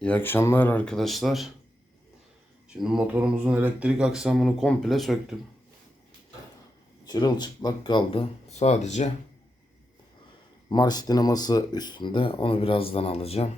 İyi akşamlar arkadaşlar. Şimdi motorumuzun elektrik aksamını komple söktüm. Çırılçıplak kaldı. Sadece marş dinaması üstünde. Onu birazdan alacağım.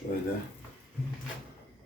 Şöyle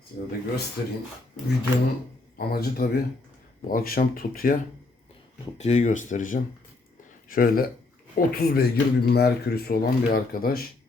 size de göstereyim. Videonun amacı tabi bu akşam tutuya tutuyayı göstereceğim. Şöyle 30 beygir bir merkürüsü olan bir arkadaş.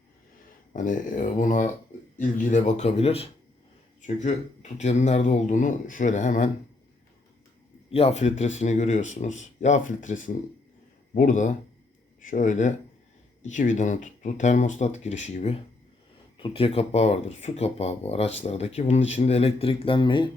Hani e, buna ilgiyle bakabilir. Çünkü tutyanın nerede olduğunu şöyle hemen yağ filtresini görüyorsunuz. Yağ filtresinin burada şöyle iki vidanın tuttuğu termostat girişi gibi tutya kapağı vardır. Su kapağı bu araçlardaki. Bunun içinde elektriklenmeyi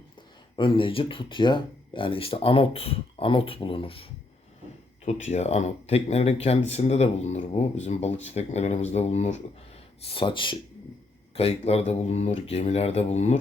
önleyici tutya yani işte anot anot bulunur. Tutya, anot. Teknelerin kendisinde de bulunur bu. Bizim balıkçı teknelerimizde bulunur. Saç kayıklarda bulunur, gemilerde bulunur.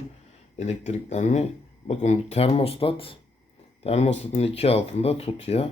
Elektriklenme. Bakın bu termostat. Termostatın iki altında tutya.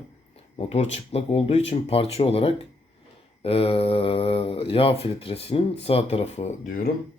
Motor çıplak olduğu için parça olarak eee, yağ filtresinin sağ tarafı diyorum.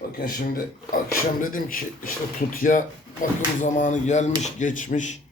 Bakın şimdi akşam dedim ki işte tutya bakım zamanı gelmiş geçmiş.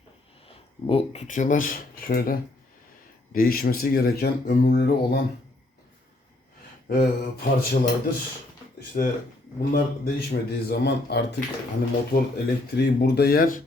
Bu tutyalar şöyle değişmesi gereken ömürleri olan e, parçalardır. İşte bunlar değişmediği zaman artık hani motor elektriği burada yer.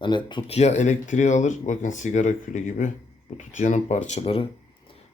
Hani tutya elektriği alır. Bakın sigara külü gibi. Bu tutyanın parçaları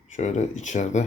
şöyle içeride.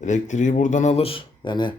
Elektriği buradan alır. Yani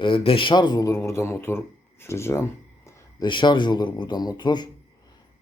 e, deşarj olur burada motor. Şuracağım. Deşarj olur burada motor.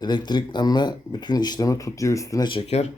Elektriklenme bütün işlemi tutya üstüne çeker.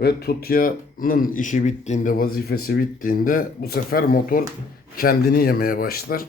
Ve tutyanın işi bittiğinde, vazifesi bittiğinde bu sefer motor kendini yemeye başlar.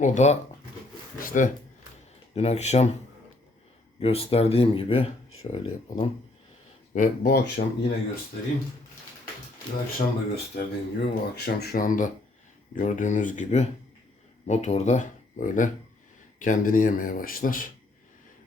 O da işte dün akşam gösterdiğim gibi şöyle yapalım. Ve bu akşam yine göstereyim. Dün akşam da gösterdiğim gibi bu akşam şu anda gördüğünüz gibi motorda böyle kendini yemeye başlar.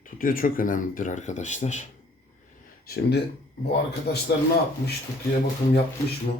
Tutya çok önemlidir arkadaşlar. Şimdi bu arkadaşlar ne yapmış? Tutuya bakım yapmış mı?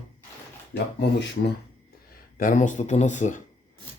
Yapmamış mı? Termostatı nasıl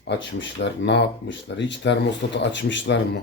açmışlar? Ne yapmışlar? Hiç termostatı açmışlar mı?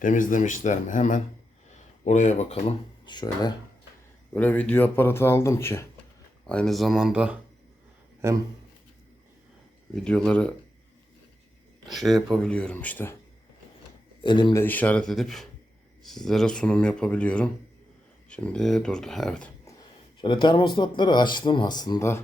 Temizlemişler mi? Hemen oraya bakalım. Şöyle böyle video aparatı aldım ki aynı zamanda hem videoları şey yapabiliyorum işte elimle işaret edip sizlere sunum yapabiliyorum. Şimdi durdu. Evet. Şöyle termostatları açtım aslında.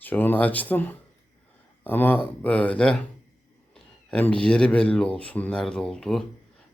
Çoğunu açtım. Ama böyle hem yeri belli olsun nerede olduğu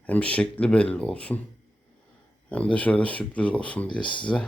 hem şekli belli olsun. Hem de şöyle sürpriz olsun diye size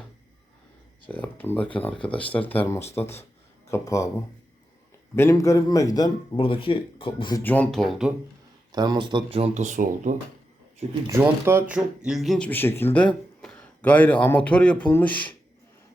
şey yaptım. Bakın arkadaşlar termostat kapağı bu. Benim garibime giden buradaki conta oldu. Termostat contası oldu. Çünkü conta çok ilginç bir şekilde gayri amatör yapılmış.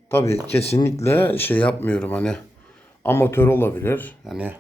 Tabi kesinlikle şey yapmıyorum hani amatör olabilir. Hani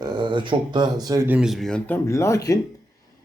e, çok da sevdiğimiz bir yöntem. Lakin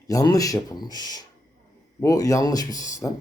yanlış yapılmış. Bu yanlış bir sistem.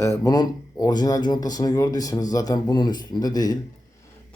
E, bunun orijinal contasını gördüyseniz zaten bunun üstünde değil.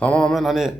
Tamamen hani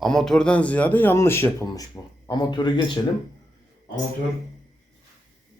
amatörden ziyade yanlış yapılmış bu. Amatörü geçelim. Amatör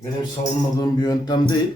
benim savunmadığım bir yöntem değil.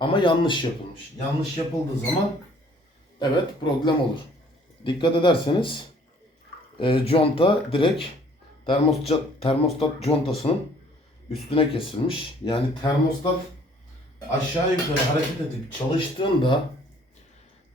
Ama yanlış yapılmış. Yanlış yapıldığı zaman evet problem olur. Dikkat ederseniz e, conta direkt termostat, termostat contasının üstüne kesilmiş. Yani termostat aşağı yukarı hareket edip çalıştığında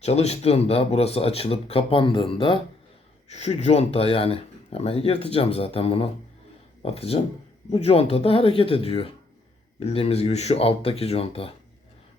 çalıştığında burası açılıp kapandığında şu conta yani hemen yırtacağım zaten bunu atacağım. Bu conta da hareket ediyor. Bildiğimiz gibi şu alttaki conta.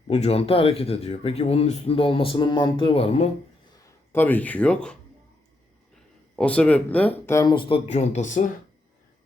Bu conta hareket ediyor. Peki bunun üstünde olmasının mantığı var mı? Tabii ki yok. O sebeple termostat contası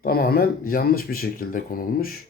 tamamen yanlış bir şekilde konulmuş.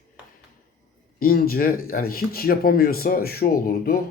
İnce yani hiç yapamıyorsa şu olurdu.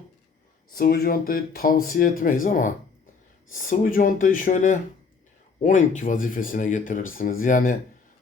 Sıvı contayı tavsiye etmeyiz ama sıvı contayı şöyle o-ring vazifesine getirirsiniz. Yani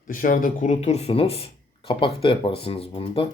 dışarıda kurutursunuz. Kapakta yaparsınız bunu da.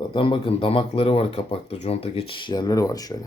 Zaten bakın damakları var kapakta. Conta geçiş yerleri var şöyle.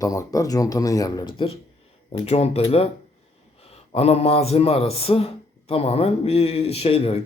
Damaklar contanın yerleridir. Yani contayla ana malzeme arası tamamen bir şeyler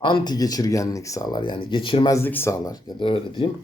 anti geçirgenlik sağlar. Yani geçirmezlik sağlar ya da öyle diyeyim.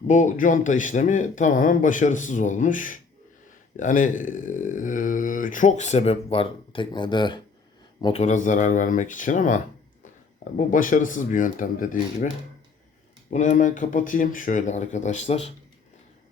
Bu conta işlemi tamamen başarısız olmuş. Yani çok sebep var teknede motora zarar vermek için ama bu başarısız bir yöntem dediğim gibi. Bunu hemen kapatayım şöyle arkadaşlar.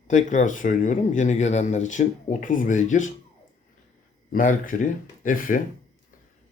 Tekrar söylüyorum yeni gelenler için 30 beygir Mercury F'i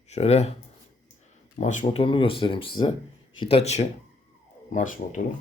şöyle marş motorunu göstereyim size. Hitachi marş motoru.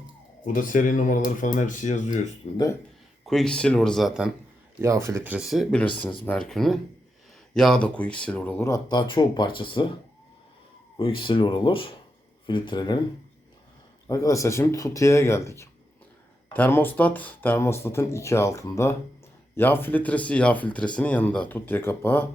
Burada seri numaraları falan hepsi yazıyor üstünde. Quicksilver zaten yağ filtresi bilirsiniz Mercury'nin. Yağ da Quicksilver olur. Hatta çoğu parçası Quicksilver olur filtrelerin. Arkadaşlar şimdi tutiye geldik. Termostat, termostatın iki altında. Yağ filtresi, yağ filtresinin yanında. Tutya kapağı.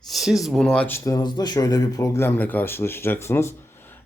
Siz bunu açtığınızda şöyle bir problemle karşılaşacaksınız.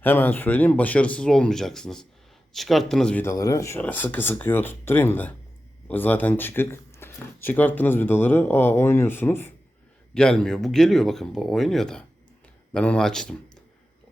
Hemen söyleyeyim başarısız olmayacaksınız. Çıkarttınız vidaları. Şöyle sıkı sıkıyor tutturayım da. Zaten çıkık. Çıkarttınız vidaları. Aa oynuyorsunuz. Gelmiyor. Bu geliyor bakın. Bu oynuyor da. Ben onu açtım.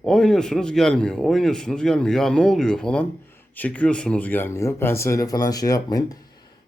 Oynuyorsunuz gelmiyor. Oynuyorsunuz gelmiyor. Ya ne oluyor falan. Çekiyorsunuz gelmiyor. Penseyle falan şey yapmayın.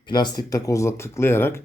Plastik takozla tıklayarak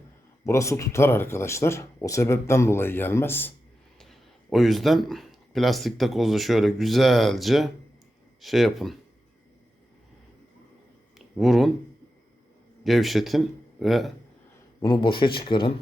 burası tutar arkadaşlar. O sebepten dolayı gelmez. O yüzden plastik takozla şöyle güzelce şey yapın. Vurun. Gevşetin ve bunu boşa çıkarın.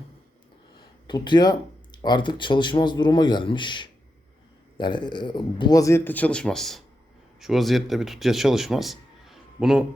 Tutuya artık çalışmaz duruma gelmiş. Yani e, bu vaziyette çalışmaz. Şu vaziyette bir tutuya çalışmaz. Bunu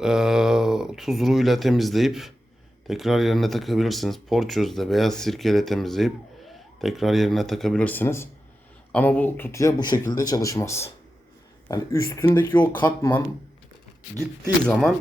e, tuzruğuyla temizleyip tekrar yerine takabilirsiniz. Porçözle beyaz sirkeyle temizleyip tekrar yerine takabilirsiniz. Ama bu tutuya bu şekilde çalışmaz. Yani üstündeki o katman gittiği zaman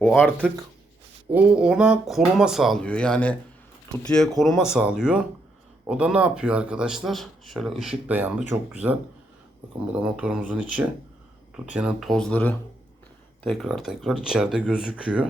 o artık o ona koruma sağlıyor. Yani tutuya koruma sağlıyor. O da ne yapıyor arkadaşlar? Şöyle ışık da yandı. Çok güzel. Bakın bu da motorumuzun içi. Tutyanın tozları tekrar tekrar içeride gözüküyor.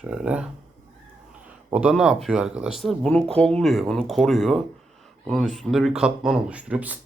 Şöyle. O da ne yapıyor arkadaşlar? Bunu kolluyor. Bunu koruyor. Bunun üstünde bir katman oluşturuyor. Psst.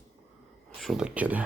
Şuradaki kedi.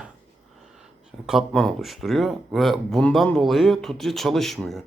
Şimdi katman oluşturuyor. Ve bundan dolayı tutya çalışmıyor.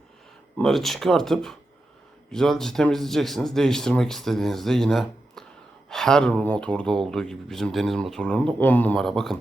Bunları çıkartıp Güzelce temizleyeceksiniz. Değiştirmek istediğinizde yine her motorda olduğu gibi bizim deniz motorlarında 10 numara bakın.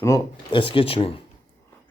Şunu es geçmeyeyim.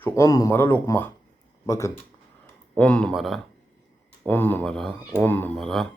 Şu 10 numara lokma. Bakın. 10 numara. 10 numara. 10 numara.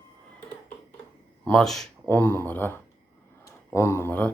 Marş 10 numara. 10 numara.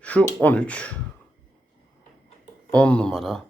Şu 13. 10 numara.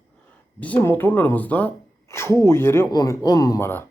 Bizim motorlarımızda çoğu yeri 10, 10 numara.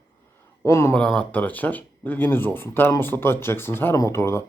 10 numara anahtar açar. Bilginiz olsun. Termostatı açacaksınız her motorda.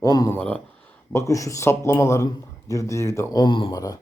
10 numara. Bakın şu saplamaların girdiği vida 10 numara.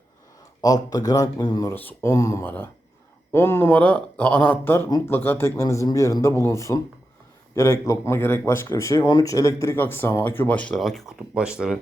Altta Grand Mill'in orası 10 numara. 10 numara anahtar mutlaka teknenizin bir yerinde bulunsun. Gerek lokma gerek başka bir şey. 13 elektrik aksamı, akü başları, akü kutup başları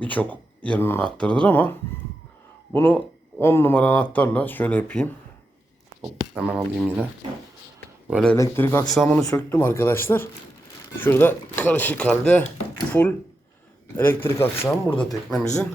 birçok yerin anahtarıdır ama bunu 10 numara anahtarla şöyle yapayım. Hop, hemen alayım yine. Böyle elektrik aksamını söktüm arkadaşlar. Şurada karışık halde full elektrik aksamı burada teknemizin.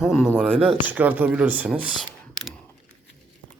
10 numarayla çıkartabilirsiniz.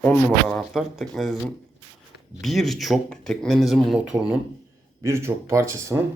10 numara anahtar teknenizin birçok teknenizin motorunun birçok parçasının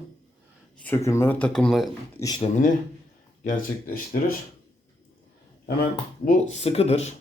sökülme ve takımla işlemini gerçekleştirir. Hemen bu sıkıdır.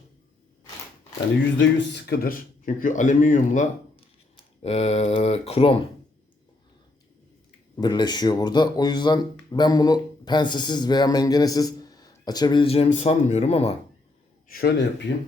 Yani %100 sıkıdır. Çünkü alüminyumla e, krom birleşiyor burada. O yüzden ben bunu pensesiz veya mengenesiz açabileceğimi sanmıyorum ama şöyle yapayım.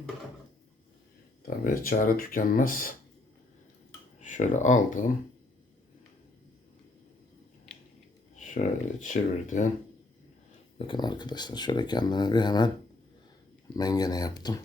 Tabii çare tükenmez. Şöyle aldım. Şöyle çevirdim. Bakın arkadaşlar şöyle kendime bir hemen mengene yaptım.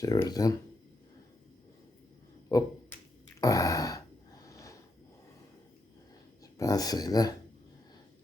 Çevirdim. Hop. Ah. Penseyle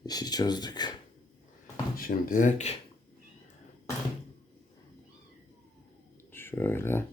işi çözdük. Şimdilik şöyle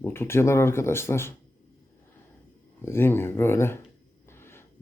bu tutyalar arkadaşlar dediğim gibi böyle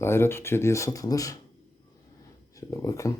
daire tutya diye satılır. Şöyle bakın.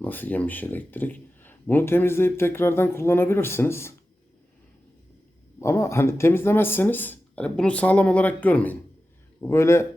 nasıl yemiş elektrik. Bunu temizleyip tekrardan kullanabilirsiniz. Ama hani temizlemezseniz hani bunu sağlam olarak görmeyin. Bu böyle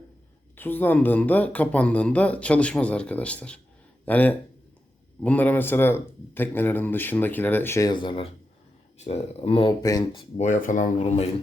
tuzlandığında, kapandığında çalışmaz arkadaşlar. Yani bunlara mesela teknelerin dışındakilere şey yazarlar. İşte no paint, boya falan vurmayın.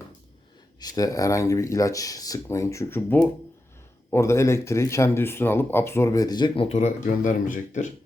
İşte herhangi bir ilaç sıkmayın. Çünkü bu orada elektriği kendi üstüne alıp absorbe edecek, motora göndermeyecektir.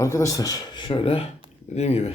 Arkadaşlar şöyle dediğim gibi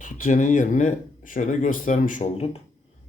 tutyanın yerini şöyle göstermiş olduk.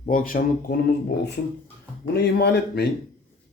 Bu akşamlık konumuz bu olsun. Bunu ihmal etmeyin.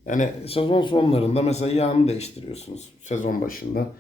Yani sezon sonlarında mesela yağını değiştiriyorsunuz sezon başında.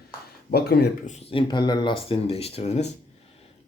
Bakım yapıyorsunuz. İmpeller lastiğini değiştirdiniz.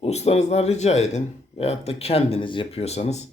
Ustanızdan rica edin. Veyahut da kendiniz yapıyorsanız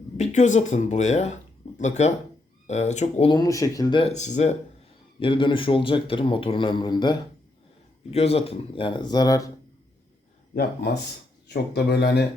bir göz atın buraya. Mutlaka e, çok olumlu şekilde size geri dönüşü olacaktır motorun ömründe. Göz atın. Yani zarar yapmaz. Çok da böyle hani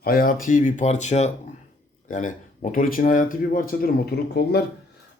hayati bir parça yani motor için hayati bir parçadır. Motoru kollar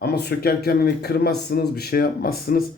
ama sökerken hani kırmazsınız, bir şey yapmazsınız.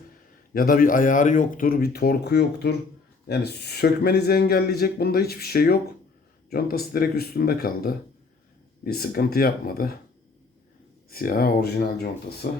Ya da bir ayarı yoktur, bir torku yoktur. Yani sökmenizi engelleyecek bunda hiçbir şey yok. Contası direkt üstünde kaldı. Bir sıkıntı yapmadı. Siyah orijinal contası.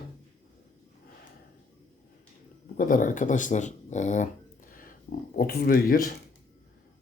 Bu kadar arkadaşlar. Ee, 30 beygir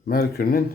Merkür'ün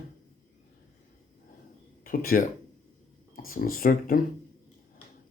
tutyasını söktüm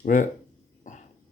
ve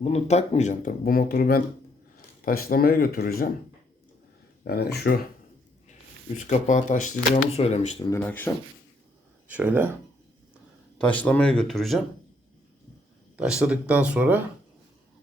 bunu takmayacağım tabi. Bu motoru ben taşlamaya götüreceğim. Yani şu üst kapağı taşlayacağımı söylemiştim dün akşam. Şöyle taşlamaya götüreceğim. Taşladıktan sonra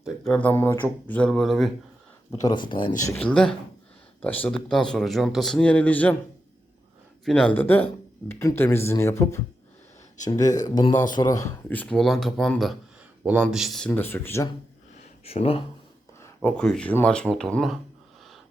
tekrardan buna çok güzel böyle bir bu tarafı da aynı şekilde taşladıktan sonra contasını yenileyeceğim. Finalde de bütün temizliğini yapıp şimdi bundan sonra üst volan kapağını da volan dişlisini de sökeceğim. Şunu okuyucuyu marş motorunu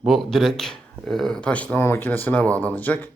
bu direkt e, taşlama makinesine bağlanacak.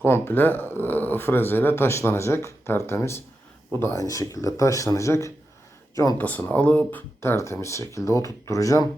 Komple e, frezeyle taşlanacak tertemiz. Bu da aynı şekilde taşlanacak. Contasını alıp tertemiz şekilde oturtturacağım.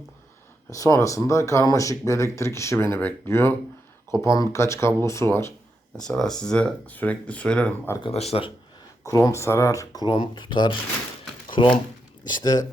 Sonrasında karmaşık bir elektrik işi beni bekliyor. Kopan birkaç kablosu var. Mesela size sürekli söylerim arkadaşlar. Krom sarar, krom tutar. Krom işte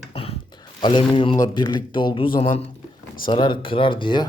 alüminyumla birlikte olduğu zaman sarar kırar diye.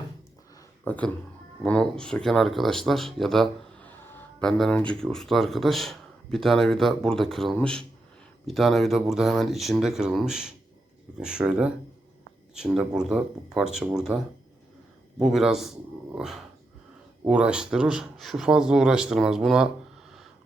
Bakın bunu söken arkadaşlar ya da benden önceki usta arkadaş bir tane vida burada kırılmış. Bir tane vida burada hemen içinde kırılmış. Bakın şöyle. İçinde burada. Bu parça burada. Bu biraz uğraştırır. Şu fazla uğraştırmaz. Buna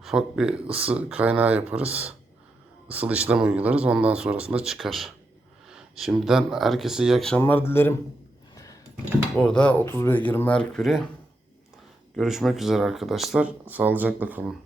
ufak bir ısı kaynağı yaparız. Isıl işlem uygularız. Ondan sonrasında çıkar. Şimdiden herkese iyi akşamlar dilerim. Orada 30 beygir Merkür'ü. Görüşmek üzere arkadaşlar. Sağlıcakla kalın.